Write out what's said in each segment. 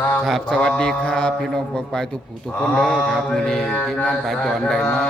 ครับสวัสดีครับพี่น้องปองปายทุกผู้ทุกคนเด้อครับมื้อนี้ทีมงานป่าจอนได้มา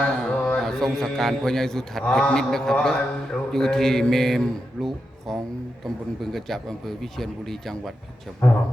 อ่าทรงสการพ่อใหญ่สุทัศน์เพชรนิดนะครับเด้ออยู่ที่เมมลุของตำบลบึงกระจับอำเภอวิเชียรบุรีจังหวัดเพชรบูรณ์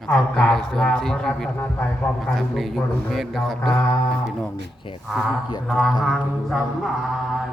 นะคเอารับกราบในส่วนลาที่พระชีรัวิตตนตรัยพร้อมนะกันครับทุนี่กอยู่คนบนเมเถินดนะเราครับเด้อดาให้พี่น้องนี่แขกผู้อะมีเกียรติทุระกท่าหันงที่อยู่สัมมา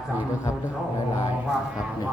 สัมนี่พุนะครับทเด้โธอหลายๆนะครับนี่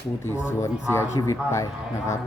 ผู้ที่สวนเสียชีวิตไปนะครับ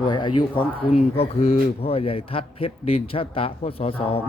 ด้วยอายุของคุณก็คือพ่อใหญ่ทัดเพชรดินชาตะพศสอง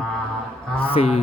สี่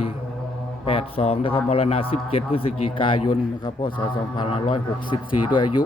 แปดสองนะครับมรณาสิบเจ็ดพฤศจิกายนนะครับพศสองพันร้อยหกสิบสี่ด้วยอายุ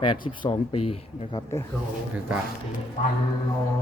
แปดสิบสองปีนะครับเด้อคือการ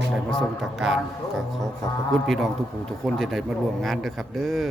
ได้มาทรงตะการก็ขอขอบพระคุณพี่น้องทุกผู้ทุกคนที่ได้มาร่วมงานนะครับ เด้อ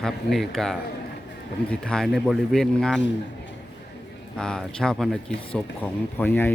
ครับนี่ก็ผมสิทายในบริเวณงาน ชาวพนกิจศพของพ่อใหญ่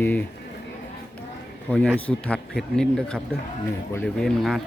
พ่อใหญ่สุทัศน์เพชรนินนะครับเด้อนี่บริเวณงาน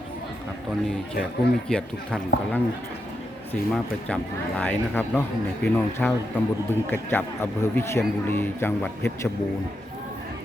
ครับตอนนี้แขกผู้มีเกียรติทุกท่านกำลังสีมาประจำหลายนะครับเนาะนี่พี่น้องชาวตำบลบึงกระจับอำเภอวิเชียรบุรี จังหวัดเพชรบูรณ์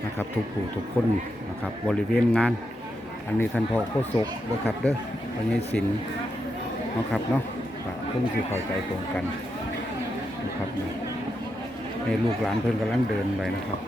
นะครับ ทุกผู้ทุกคนนะครับบริเวณงาน อันนี้ท่านพ่อโคศกนะครับเด้อพ่อใหญ่ศิลนะครับเนาะเพิ่งสิเข้าใจตรงกันนะครับ นี่ให้ลูกหลานเพื่อนกำลังเดินไปนะครับ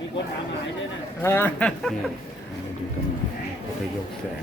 มีคนถามหายด้วยนะนี่มาดูกันไปยกแสง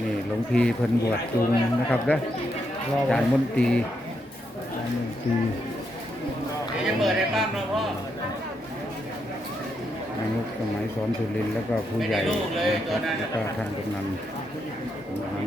นี่หลวงพี่เพิ่นบวชจุงนะครับนะอาจารย์มนตรีอาจารย์มนตรีจะเปิดให้ป้ามเราพ่อนายกสมัยสอนสุรินทร์แล้วก็ผู้ใหญ่นะครับแล้วก็ท่านกำนันกำนัน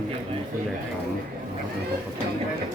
ผู้ใหญ่ขันนะครับแล้วก็ขอบคุณนะครับ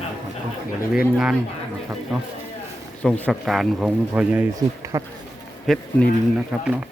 นะครับบริเวณงานนะครับเนาะทรงสการของพ่อใหญ่สุทัศน์ เพชรนินนะครับเนาะ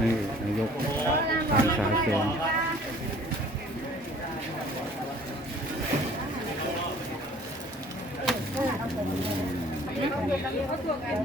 นี่นายกทางสายเสียง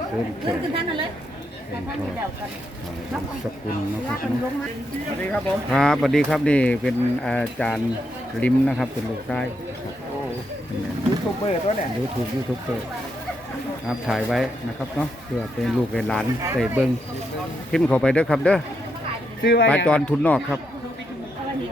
เส้นแขกขึ้นท่านนั่นเลยเป็นทอดนามสกุลนะครับเนาะสวัสดีครับผมครับสวัสดีครับนี่เป็นอาจารย์ลิมนะครับเป็นลูกชายครับ ยูทูบเบอร์ตัวเนี่ยยูทูบยูทูบเบอร์ครับถ่ายไว้นะครับเนาะเพื่อเป็นลูกเป็นหลานใส่เบิ้งพิมพ์เข้าไปเด้อครับเด้อชื่อว่าปาจรทุนนอกครับ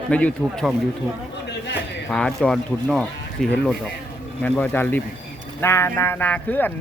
ใน YouTube ช่อง YouTube ผาจรทุนนอกสีเห็นรถออก แม่นว่าอาจารย์ริมนานานาคืออัน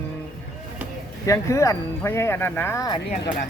เพียงคืออันพ่อใหญ่อันนั้นนะอันนี้อันก็นะ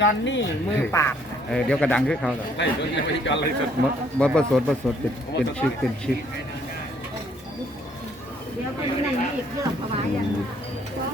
จอนนี่มือปราบเออเดี๋ยวกระดังขึ้นเขาต่อไม่โดนไม่จอนเลยสุดบ่บ่ประสดประสดเป็นเป็นชิปเป็นชิปเดี๋ยวีกเรื่องเอาไว้อย่าง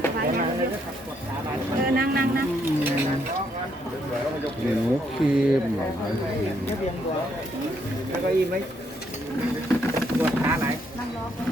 เอาไว้อย่างเออนั่งนั่งนั่งหนูคีมแล้วก็อีไหมปวดขาไหนนั่งรอก่อ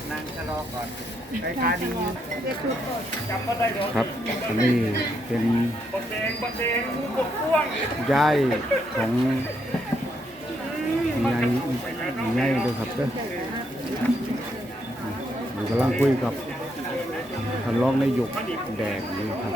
นนั่งจะรอก่อนไอ้ขาดีจับก็ได้ดอครับอันนี้เป็นบดแดงบดแดงบดพ่วงยายของยายยายด้วยครับเด้อ กำลังคุยกับท่านรองนายกแดงนี่ครับ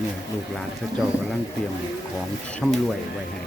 เนี่ยลูกหลานพระเจ้ากำลังเตรียมของช่ำรวยไว้ให้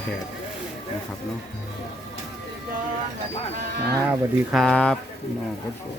แขกนะครับเนาะสวัสดีครับน้องคนสวย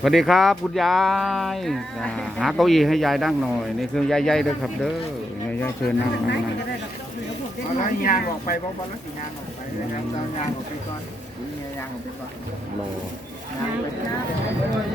สวัสดีครับคุณยายหาเก้าอี้ให้ยายนั่งหน่อย นี่คือยายใหญ่เด้อครับเด้อยายๆเชิญนั่งนั่งนั่งเอาล้วยางออกไปบอกว่าแล้วสิยางออกไปนะครับเอายางออกไปก่อนนี่ยางออกไปก่อนรอยางไปก่อน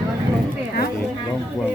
เอกร้องพวง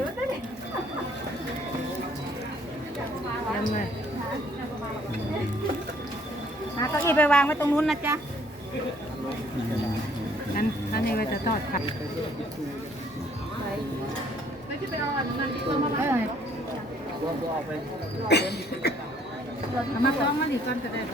าเก้าอี้ไปวางไว้ตรงนู้นนะจ๊ะนั่นนั่นนี่ก็จะทอดผัดไม่ใช่ไปเอาอันนั้นที่เขามารวมตัวออกไปเอามาต้องมาดีก่อนก็ได้ไหม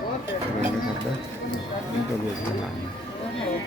เบิ่งนะครับเด้อนี่ก็ลูกหลาน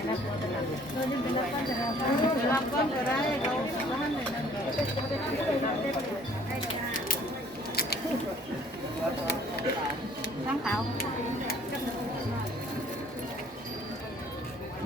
รับก่อนก็ได้เขาบ้านเลยตั้งขาว นี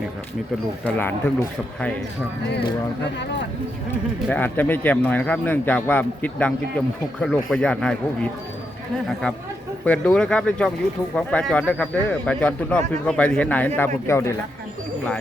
่ครับ มีแตลูกตหลานทั้งลูกสะใภ้ครับดูเอาครับ แต่อาจจะไม่แจ่มหน่อยนะครับ เนื่องจากว่าปิดดังปิดจมูกกับโรคประยาธิหายโควิดนะครับ เปิดดูนะครับในช่อง YouTube ของปาจอนนะครับเด้อปาจอนทุนนอกพิมพ์เข้าไปเห็นหน้าเห็นตาพวกเจ้าดีแหละทั้งหลาย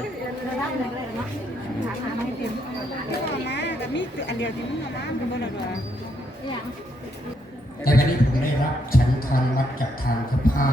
แต่ มีอันเดียวที่มันน้ำเป็นบ่ได้บ่ในวันนี้ผมได้รับฉันทานวัดจากทางพระผ้า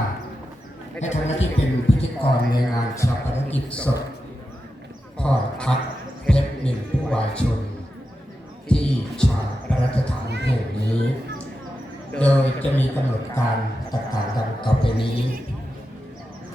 ให้ทำหน้าที่เป็นพิธีกรในงานชาปนกิจศพพ่อทัดเพชรหนึ่งผู้วายชน ที่ชาพระราชฐานแห่งนี้ โดยจะมีกำหนดการต่างๆดังต่อไปนี้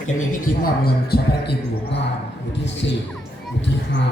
จะมีพิธีมอบเงินชาปนกิจหมู่บ้านหมู่ที่สี่หมู่ที่ห้า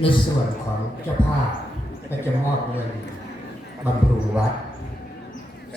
ในส่วนของเจ้าภาพก็จะมอบเงินบำรุงวัด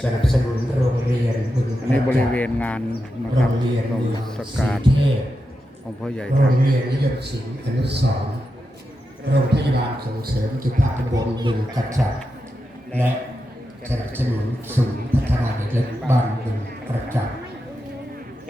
สนับสนุนโรงเรียนบึงในบริเวณงานนะคโรรับงเรียนลงเมืองสสีการเทพของพ่อใหญ่โรครับงเรียนนิยมศิลป์อนุสรณ์โรงพยาบาลส่งเสริมสุขภาพตำบลบึงกระจับและสนับสนุนศูนย์พัฒนาเด็กเล็กบ้านบึงกระจับ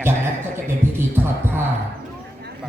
จากนั้นก็จะเป็นพิธีทอดผ้า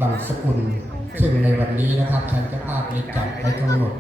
บางสกุล ซึ่งในวันนี้นะครับทางเจ้าภาพได้จัดไว้ทั้งหมด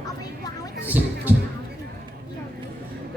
10ชุด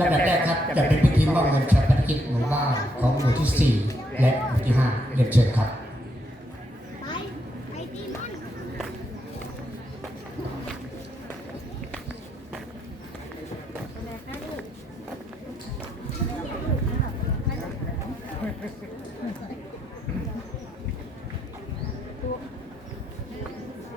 ลำดับแรกครับจะเป็นพิธีมอบเงินชาปนกิจหมู่บ้านของหมู่ที่ 4 และหมู่ที่ 5เรียนเชิญครับ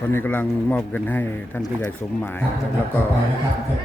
ตอนนี้กำลังม อบเงินให้ท่านผู้ใหญ่สมหมายนะครับแล้วก็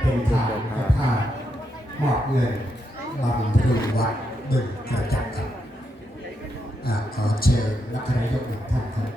เป็นทางเจ้าภาพมอบเงินบำรุงวัดบึงกระจับครับขอเชิญนักนายกหนึ่งท่านครับ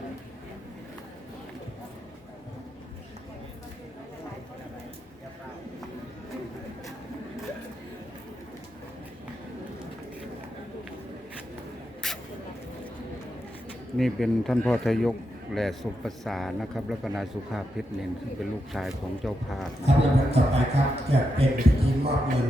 นี่เป็นท่านพ่อทยก แหล่สุประสานนะครับ แล้วก็นายสุภาพเพชรเนนซึ่งเป็นลูกชายของเจ้าภาพครับลำดับต่อไปครับจะเป็นพิธีมอบเงิน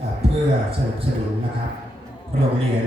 เอ่อเพื่อสนับสนุนนะครับ โรงเรียน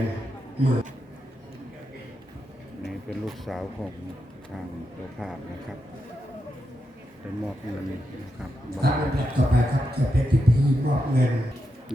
เมืองนี่เป็นลูกสาวของทางเจ้าภาพนะครับเป็นมอบเงินนะครับบอกครับลำดับต่อไปครับจะเป็นพิธีมอบเงิน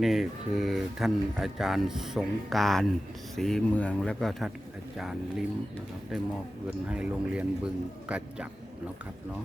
นี่คือท่านอาจารย์สงกรารสีเมืองแล้วก็ท่านอาจารย์ลิมนะครับได้มอบเงินให้โรงเรียนบึงกระจับนะครับเนาะ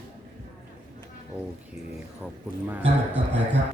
โอเคขอบคุณมากลำดับต่อไปครับ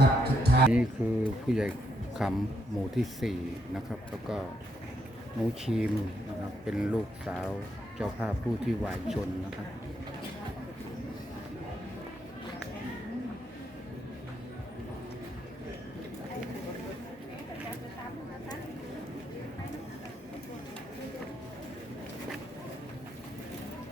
ครับสุดท้ายนี่คือผู้ใหญ่คำหมู่ที่สี่นะครับ แล้วก็ หนูชีมนะครับเป็นลูกสาวเจ้าภาพผู้ที่วายชนนะครับ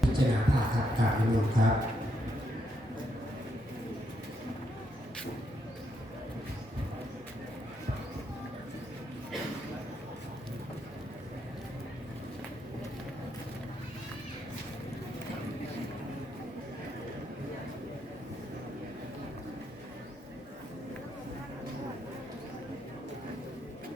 พิ จารณาภาครับกราบนิมนต์ครับ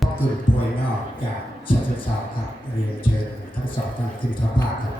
พ่อกึ่งพวยนอกจากชาติ เศร้าครับเรียนเชิญทั้งสองท่านขึ้นท้าผ้าครับ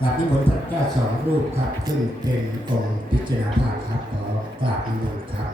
กราบนิมนต์พระเจ้าสองรูปครับ ซึ่งเป็นองค์พิจารณาภาคครับขอกราบนิมนต์ครับ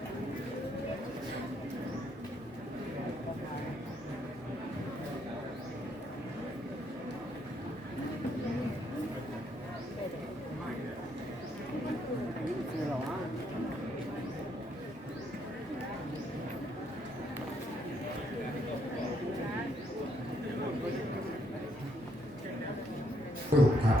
รูปครับ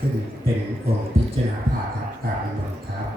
ซึ่ง เป็นองค์พิจารณาภาคครับกาบนิมนครับ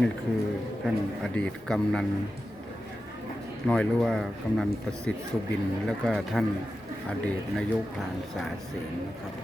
นี่คือท่านอดีตกำนันน้อยหรือว่ากำนันประสิทธิ์สุบิน แล้วก็ท่านอดีตนายกผ่านสาเสนนะครับ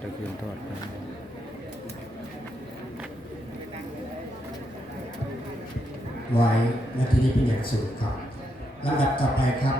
ตะคืนทอดไป ไว้นาทีนี้เป็นอย่างสูงครับลำดับต่อไปครับ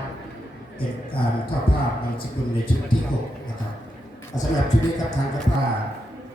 เป็นการทอดผ้าบางสกุลในชุดที่6นะครับสำหรับชุดนี้ครับทางกระผ้า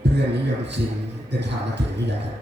เพื่อนนิยมศิลป์เดินทางมาถึงหรือยังครับ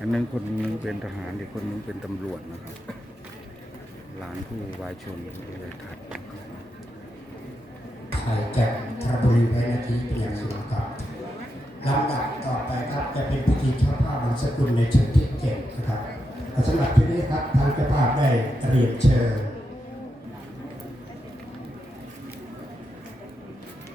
อันนั้นคนหนึงเป็นทหารอีกคนหนึงเป็นตำรวจนะครับหลานผู้วายชนผู้วายทัดนะครับถ่ายจากทรบุรีไว้นาทีเป็นอย่างสูงครับ ลำดับต่อไปครับจะเป็นพิธีทอดผ้าบางสกุลในชุดที่เจ็ดนะครับสำหรับที่นี้ครับทางกระผ้าได้เรียนเชิญ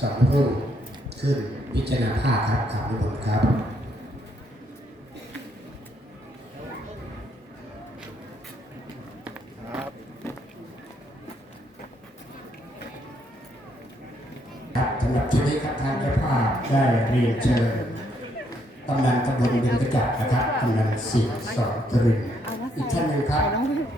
สองรุ่นขึ้นพิจารณาภาคครับขอบคุณครับ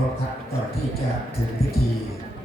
โปรดครับก่อนที่จะถึงพิธี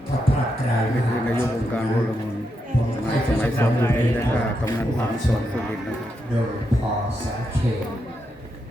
พระพระกรายนี่คือนายกองค์การวรมนผมสมัให้สมัยสองปีและก็กำนันความสนสุรินทร์นะครับโดยพอสังเขต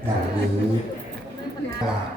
ดังนี้กลาด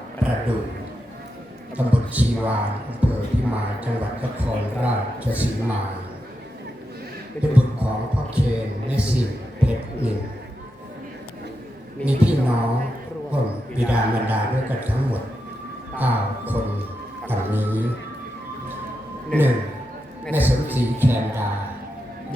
9คนดังนี้หนึ่งแม่สมศรีแคนดา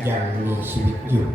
ยังมีชีวิตอยู่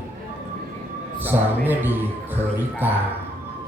สองแม่ดีเขยกลาง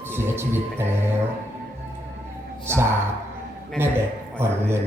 เสียชีวิตไปแล้วสามแม่แบบอ่อนเงิน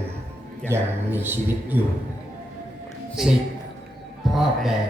ยังมีชีวิตอยู่สิบพ่อแดง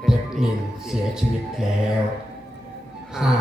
เพชรนินเสียชีวิตแล้วห้า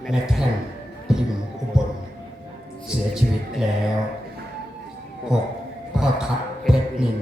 แม่แท่งพิมพ์อุบลเสียชีวิตแล้ว หกพ่อทัพเพชรนิน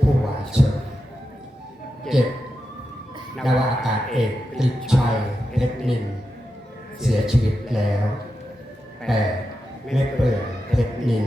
ผู้วาชนเจ็ดนาวาอากาศเอกติชัยเพชรนิน เสียชีวิตแล้วแปดแม่เปิดเพชรนิน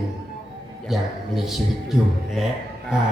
ยังมีชีวิตอยู่และเก้า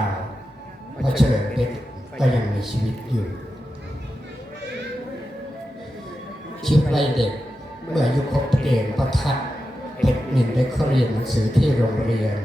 พระเฉลิมเพชรก็ยังมีชีวิตอยู่ชีวิตวัยเด็กเมื่ออายุครบเกณฑ์พระทัดเพชรนินได้เข้าเรียนหนังสือที่โรงเรียน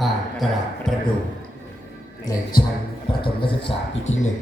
บ้านตลาดประดูในชั้นประถมศึกษาปีที่หนึ่ง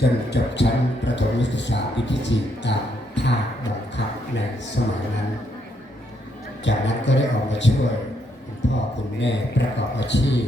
จนจบชั้นประถมศึกษาปีที่สี่ตามภาคบังคับในสมัยนั้น จากนั้นก็ได้ออกมาช่วยคุณพ่อคุณแม่ประกอบอาชีพ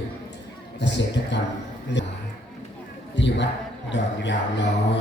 เกษตรกรรมเลือที่วัดดอนยาวน้อย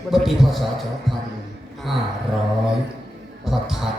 เมื่อปีพศ 2500 พอทัด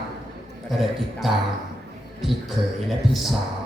ก็ได้ติดตาม พี่เขยและพี่สาว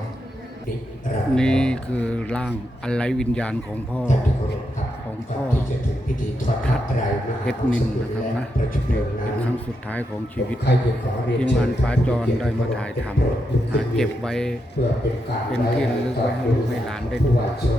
นิรันดรนี่คือร่างอะไรวิญญาณของพ่อท่านที่เคารพครับของพ่อก่นที่จะถึงพิธีทอดผ้าไตรมหาเพชรนินนะครับนะพระจุลเป็นครั้งสุดท้ายของชีวิตใครจะขอเรียทีมงานป้าจรได้มาถ่ายทำหาเก็บไว้เพื่อเป็นการเป็นที่ระลึกไว้ให้ลูกให้หลานได้ดู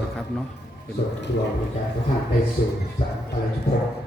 นะครับเนาะเป็นส่วนรวมในการท่านไปสู่สัมปรายภพ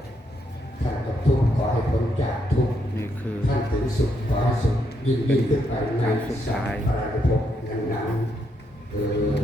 ท่านกับทุกข์ขอให้พ้นจากทุกข์นี่คือท่านถึงสุขขอให้สุขยิ่งยิ่งขึ้นไปในสัมปรายภพนั้นๆเออ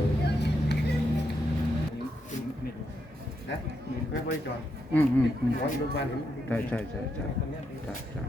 นะไม่บริจาคอืมอืมอืมร้อยลูกบ้านใช่ใช่ใช่ใช่ใช่ใช่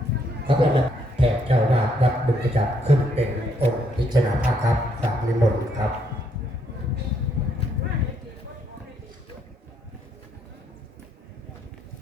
เขาก็จะแขกเจ้าวาดวัดบุญกระจับขึ้นเป็นองค์พิจารณาภาคครับกราบนิมนต์ครับ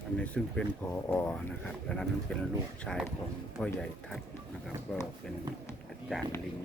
อั นนี้ซึ่งเป็นพออนะครับอันนั้นเป็นลูกชายของพ่อใหญ่ทัศน์นะครับ ก็เป็นอาจารย์ลิง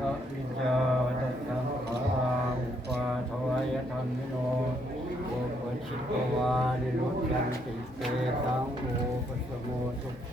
ก็วิญญาณสังขาอุปาทวายธรรมิโนโอปชิตวานิรุตตันติเตตังโอปสโมสุโข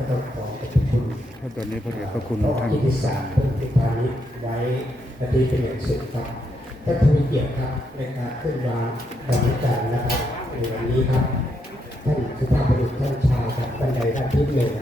ก็ต้องขอขอบคุณถ้าตอนนี้พระเดชพระคุณท่านท่านที่สามพงศ์ติพานิชไว้ปฏิเป็นอย่างสุดครับท่านทวีเกียรติครับในการขึ้นวางดำเนินการนะครับในวันนี้ครับ ท่านสุภาพบุรุษท่านชายครับบันไดด้านทิศเหนือ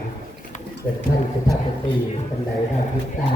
เป็นท่านสุภาพสตรีบันไดด้านทิศใต้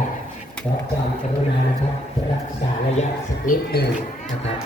ขอความกรุณานะครับรักษาระยะสักนิดหนึ่งนะครับ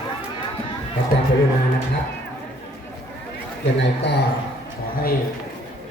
ขอความกรุณานะครับยังไงก็ขอให้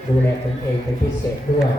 ดูแลตนเองเป็นพิเศษด้วย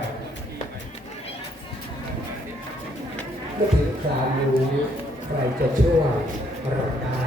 เมื่อถึงคราวนี้ใครจะช่วยเราได้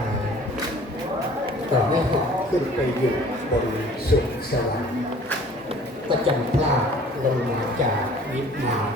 ต่อให้หาะขึ้นไปอยู่บนสุดสวรรค์ก็จำพลาดลงมาจากนิพพาน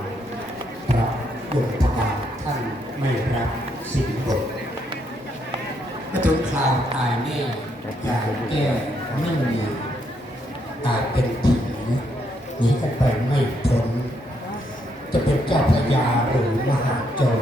พระยมพบาลท่านไม่รับสิ่งบทเมื่อถึงคราวตายแน่ยายแก้ไม่มีตายเป็นผี หนีกันไปไม่พ้นจะเป็นเจ้าพระยาหรือมหาโจร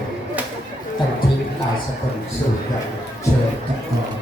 ต้องทิ้งกายสกุลสู่กันเชิญกับกอง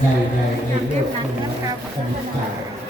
ใหญ่ใหญ่ในโลกนี้สนิทใจ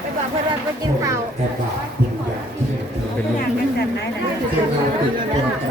ไปบอกเพื่อนว่าไปกินข้าวแต่บาปเป็นอย่างที่เธอเป็นอย่างกันแบบไหนนะที่เราติดเป็นต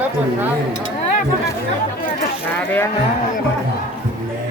ราคุณแม่เออพวกเราเกลือตาแดงนะบาปคุณแม่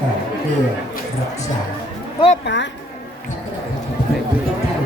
ต่อเพื่อรักษาโอ้ป๋า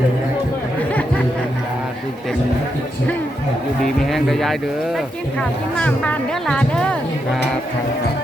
ท่านเลยนะที่ไม่ได้พิจารณาซึ่งเป็นติดเชื้อยู่ดีมีแห้งได้ยายเด้อกินข้าวกินน้ำบ้านเด้อลาเด้อครับครับครับ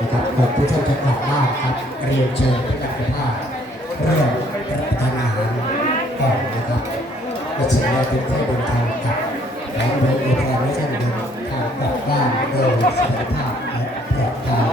นะครับก่อนที่ท่านจะกลับบ้านครับเรียนเชิญพระกราบเรื่องรับประทานอาหารก่อนนะครับและเชิญเราเป็นผู้เดินทางกับและโดยอุปกรณ์ให้ท่านเดินทางกลับบ้านโดยสวัสดิภาพและปลอดภัย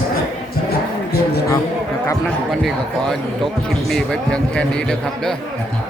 สำหรับสำหรับเรื่องนี้ เอานะครับนะ วันนี้ก็ขอจบคลิปนี้ไว้เพียงแค่นี้นะครับเด้อ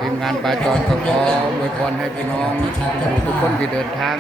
ทีมงานปลาจอนก็ขออวยพรให้พี่น้องทุกคนที่เดินทาง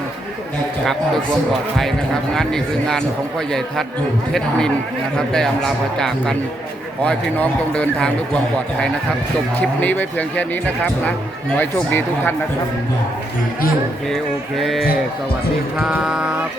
กลับด้วยความปลอดภัยนะครับ งานนี้คืองานของพ่อใหญ่ทัศน์เพชรนินนะครับได้อำลาพระจากกันขอให้พี่น้องจงเดินทางด้วยความปลอดภัยนะครับจบคลิปนี้ไว้เพียงแค่นี้นะครับนะขอให้โชคดีทุกท่านนะครับโอเคโอเค สวัสดีครับ